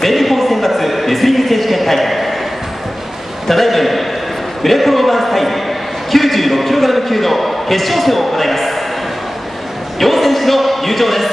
全日本選抜レスリング選手権大会。ただいまよりグレコローマンスタイル 96kg 級の決勝戦を行います。両選手の入場です。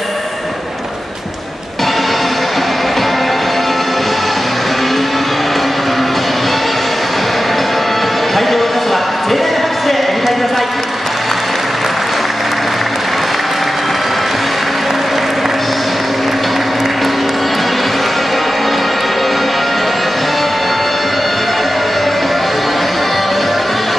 会場の数は盛大な拍手でお迎えください。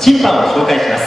審判を紹介します。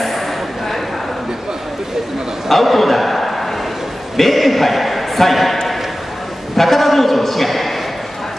青コーナー名年杯3位高田道場滋賀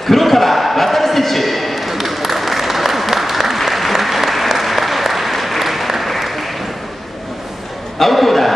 黒川渉選手。青コーナー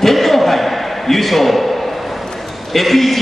天皇杯優勝 FEG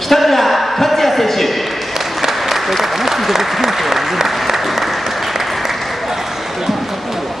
北村克也選手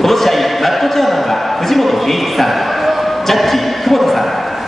この試合ラットチェアマンは藤本健一さんジャッジ久保田さ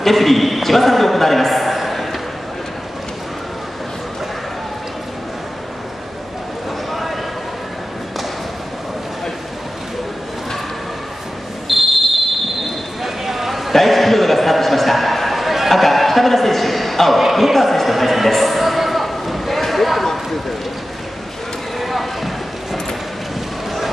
んレフェリー千葉さんで行われます第1ピリオドがスタートしました赤北村選手青黒川選手の対戦です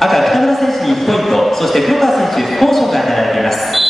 赤。北村選手に1ポイントそして黒川選手コーションが与えられています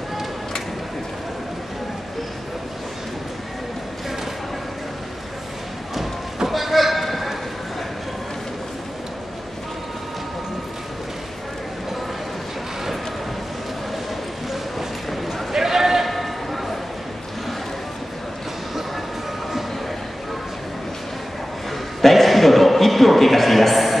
第1ピリオド1分を経過しています。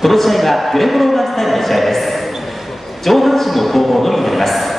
この試合はグレコローマンスタイルの試合です。上半身の攻防のみになります。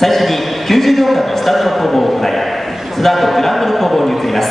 最初に90秒間のスタートの攻防を行いその後グラウンドの攻防に移ります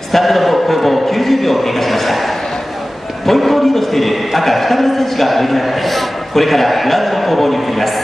スタートの攻防90秒を経過しました。ポイントをリードしている赤北村選手が上になってこれからグラウンドの攻防に移ります。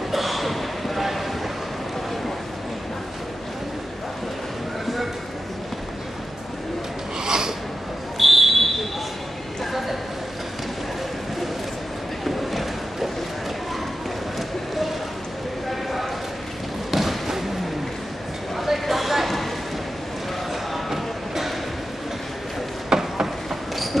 赤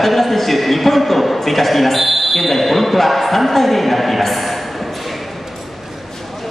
北村選手2ポイントを追加しています。現在ポイントは3対0になっています。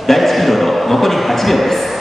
第1ピリオド残り8秒です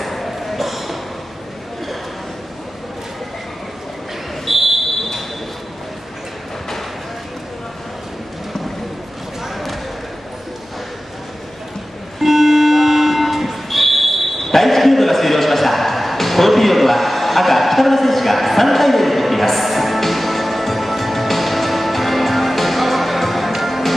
第1ピリオドが終了しましたこのピリオドは赤北村選手が3対0で取っています。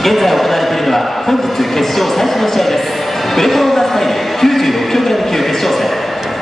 現在行われているのは本日決勝最初の試合です。グレコローマンスタイル 96kg 級決勝戦。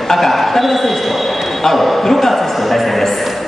赤北村選手と青黒川選手の対戦です。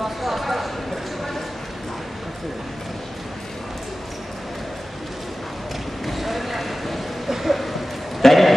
第2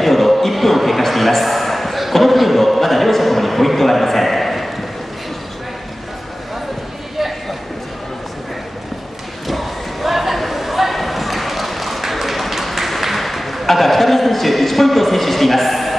ピリオド1分を経過しています。このピリオドまだ両者ともにポイントありません。赤北村選手1ポイントを先取しています。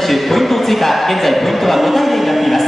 選手ポイントを追加現在ポイントは5対0になっています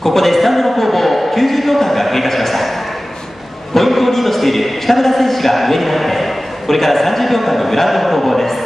ここでスタンドの攻防90秒間が経過しました。ポイントをリードしている北村選手が上になってこれから30秒間のグラウンドの攻防です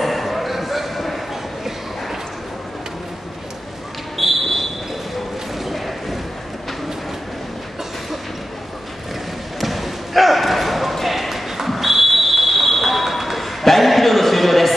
第2ピリオド終了です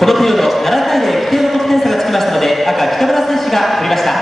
このピリオド7対0規定の得点差がつきましたので赤北村選手が取りました。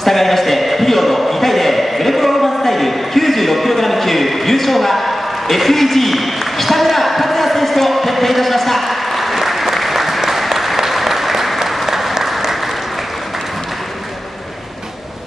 従いましてピリオド2対0グレコローマンスタイル 96kg 級優勝は FEG 北村拓也選手と決定いたしました。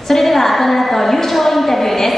それではこの後優勝インタビューで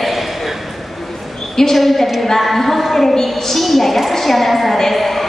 す。優勝インタビューは日本テレビ深夜康アナウンサーです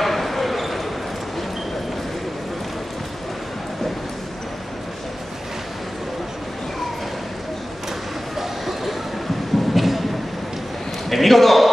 見事。